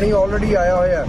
ਪਾਣੀ ਆਲਰੇਡੀ ਆਇਆ ਹੋਇਆ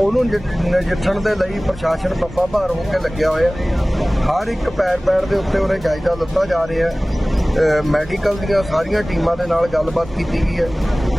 ਉਹਨੂੰ ਨਜਿੱਠਣ ਦੇ ਲਈ ਪ੍ਰਸ਼ਾਸਨ ਪੱਪਾ ਭਾਰ ਹੋ ਕੇ ਲੱਗਿਆ ਹੋਇਆ ਹਰ ਇੱਕ ਪੈਰ ਪੈਰ ਦੇ ਉੱਤੇ ਉਹਨੇ ਜਾਇਜ਼ਾ ਲੱਤਾ ਜਾ ਰਿਹਾ ਮੈਡੀਕਲ ਦੀਆਂ ਸਾਰੀਆਂ ਟੀਮਾਂ ਦੇ ਨਾਲ ਗੱਲਬਾਤ ਕੀਤੀ ਗਈ ਹੈ।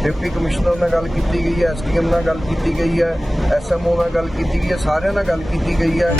ਡਿਪਟੀ ਕਮਿਸ਼ਨਰ ਨਾਲ ਗੱਲ ਕੀਤੀ ਗਈ ਹੈ ਐਸਡੀਐਮ ਨਾਲ ਗੱਲ ਕੀਤੀ ਗਈ ਹੈ ਐਸਐਮਓ ਨਾਲ ਗੱਲ ਕੀਤੀ ਗਈ ਹੈ, ਸਾਰਿਆਂ ਨਾਲ ਗੱਲ ਕੀਤੀ ਗਈ ਹੈ।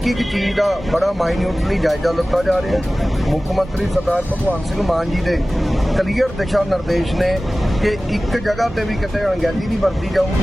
ਇੱਕ ਇੱਕ ਚੀਜ਼ ਦਾ ਬੜਾ ਮਾਈਨਿਊਟਲੀ ਜਾਇਜ਼ਾ ਲਿੱਤਾ ਜਾ ਰਿਹਾ ਹੈ। ਮੁੱਖ ਮੰਤਰੀ ਸਰਦਾਰ ਭਗਵੰਤ ਸਿੰਘ ਮਾਨ ਜੀ ਦੇ ਕਲੀਅਰ ਦਿਸ਼ਾ ਨਿਰਦੇਸ਼ ਨੇ ਕਿ ਇੱਕ ਜਗ੍ਹਾ ਤੇ ਵੀ ਕਿਤੇ ਅਣਗਹਿਲੀ ਨਹੀਂ ਵਰਤੀ ਜਾਊਗੀ।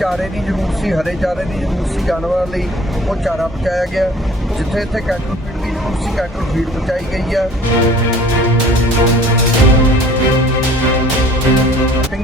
ਚਾਰੇ ਦੀ ਜ਼ਰੂਰਤ ਸੀ, ਹਰੇ ਚਾਰੇ ਦੀ ਜ਼ਰੂਰਤ ਸੀ, ਜਾਨਵਰਾਂ ਲਈ ਉਹ ਚਾਰਾ ਪਹੁੰਚਾਇਆ ਗਿਆ। ਜਿੱਥੇ ਇੱਥੇ ਕੈਟਲ ਫੀਡ ਦੀ ਜ਼ਰੂਰਤ ਸੀ ਕੈਟਲ ਫੀਡ ਪਹੁੰਚਾਈ ਗਈ ਹੈ।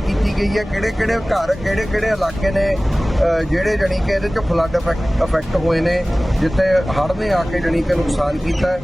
ਕੀਤੀ ਗਈ ਹੈ। ਕਿਹੜੇ ਕਿਹੜੇ ਘਰ ਕਿਹੜੇ ਕਿਹੜੇ ਇਲਾਕੇ ਨੇ ਜਿਹੜੇ ਜਣੀ ਕਿ ਇਹਦੇ ਚ ਫਲੱਡ ਇਫੈਕਟ ਇਫੈਕਟ ਹੋਏ ਨੇ, ਜਿੱਥੇ ਹੜ੍ਹ ਨੇ ਆ ਕੇ ਜਣੀ ਕਿ ਨੁਕਸਾਨ ਕੀਤਾ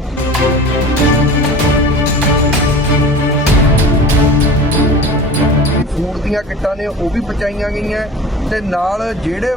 ਫੂਡ ਦੀਆਂ ਕਿੱਟਾਂ ਨੇ, ਉਹ ਵੀ ਪਹੁੰਚਾਈਆਂ ਗਈਆਂ ਤੇ ਨਾਲ ਜਿਹੜੇ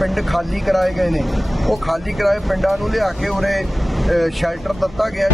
ਪਿੰਡ ਖਾਲੀ ਕਰਾਏ ਗਏ ਨੇ, ਉਹ ਖਾਲੀ ਕਰਾਏ ਪਿੰਡਾਂ ਨੂੰ ਲਿਆ ਕੇ ਉਰੇ ਸ਼ੈਲਟਰ ਦਿੱਤਾ ਗਿਆ